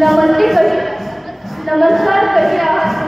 नमस्ते कशी नमस्कार कशी आहात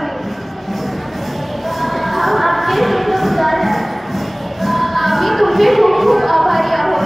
आम्ही तुमचे खूप खूप आभारी आहोत.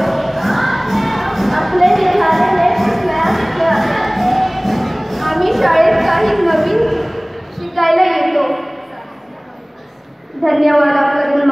आपले जिल्ह्याने खूप आम्ही शाळेत काही नवीन शिकायला येतो. धन्यवाद आपका दिन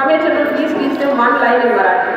Come here, children. Please teach them one line in Marathi.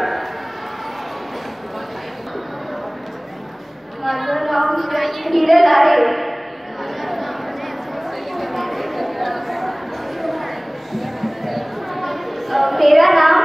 मेरा नाम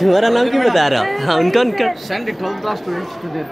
तुम्हारा नाम क्यों बता रहा हाँ उनका उनका send it all the students to their